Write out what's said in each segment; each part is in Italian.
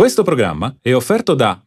Questo programma è offerto da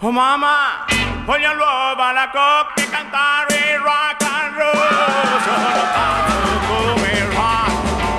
Oh mamma, voglio l'uovo alla coppia e cantare rock and roll. Sono pazzo come rock,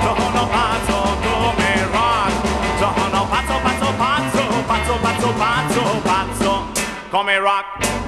sono pazzo come rock. Sono pazzo, pazzo, pazzo, pazzo, pazzo, pazzo, pazzo come rock.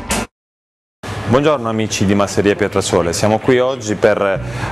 Buongiorno amici di Masseria Pietrasole, siamo qui oggi per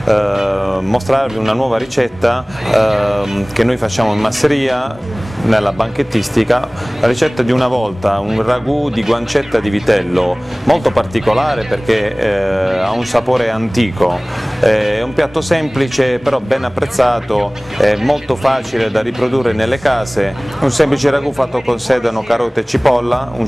eh, mostrarvi una nuova ricetta eh, che noi facciamo in masseria nella banchettistica, la ricetta di una volta, un ragù di guancetta di vitello. Molto particolare perché eh, ha un sapore antico, è un piatto semplice però ben apprezzato, è molto facile da riprodurre nelle case, un semplice ragù fatto con sedano, carote e cipolla, un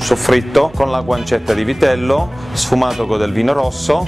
soffritto con la guancetta di vitello sfumato con del vino rosso,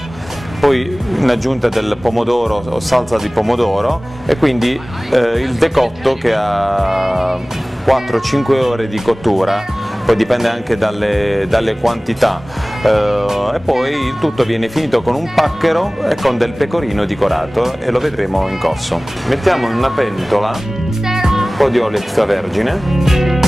poi in aggiunta del pomodoro o salsa di pomodoro e quindi eh, il decotto che ha 4-5 ore di cottura, poi dipende anche dalle, dalle quantità. Eh, e poi tutto viene finito con un pacchero e con del pecorino decorato e lo vedremo in corso. Mettiamo in una pentola un po' di olio extravergine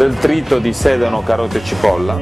del trito di sedano, carote e cipolla.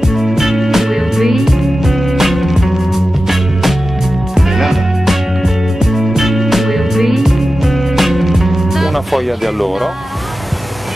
Una foglia di alloro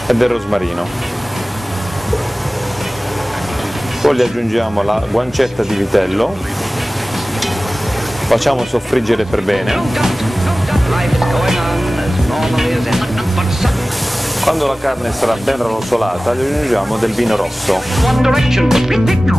e del rosmarino. Poi gli aggiungiamo la guancetta di vitello, facciamo soffriggere per bene. Quando la carne sarà ben rossolata gli aggiungiamo del vino rosso. One direction.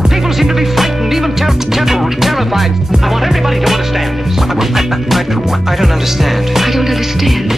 People seem to be frightened, even ter ter terrified. I want everybody to understand this. I, I, I don't understand. I don't understand.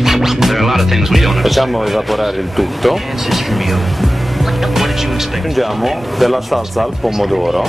There are a lot of things we don't understand. Facciamo evaporare il tutto. Aggiungiamo della salsa al pomodoro.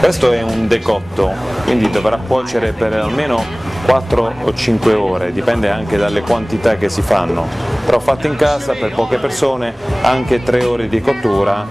Questo è un decotto, quindi dovrà cuocere per almeno 4 o 5 ore, dipende anche dalle quantità che si fanno, però fatto in casa per poche persone anche 3 ore di cottura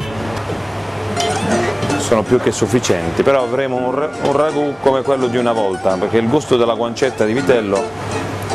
sono più che sufficienti, però avremo un ragù come quello di una volta, perché il gusto della guancetta di vitello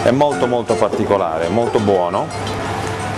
è molto molto particolare, molto buono.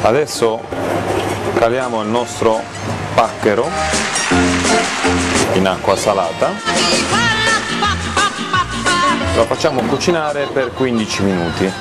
Adesso caliamo il nostro pacchero in acqua salata lo facciamo cucinare per 15 minuti.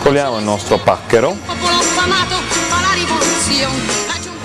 Scoliamo il nostro pacchero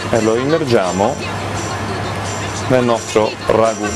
e lo immergiamo nel nostro ragù.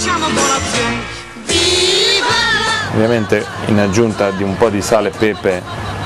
Ovviamente in aggiunta di un po' di sale e pepe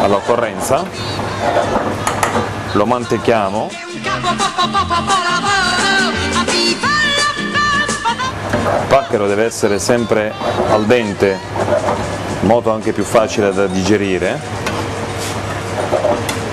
all'occorrenza, lo mantechiamo, il pacchero deve essere sempre al dente, in modo anche più facile da digerire,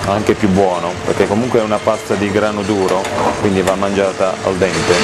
anche più buono, perché comunque è una pasta di grano duro, quindi va mangiata al dente.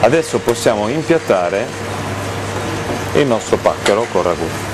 Adesso possiamo impiattare il nostro pacchero con ragù.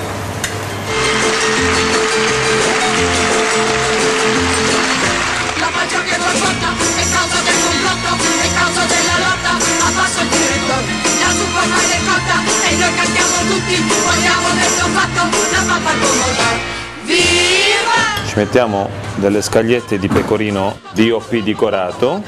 Ci mettiamo delle scagliette di pecorino DOP decorato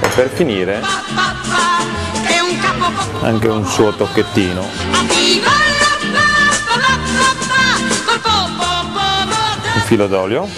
e per finire anche un suo tocchettino. Un filo d'olio.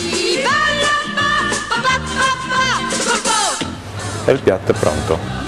E il piatto è pronto.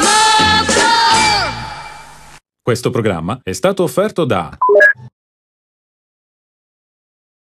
Questo programma è stato offerto da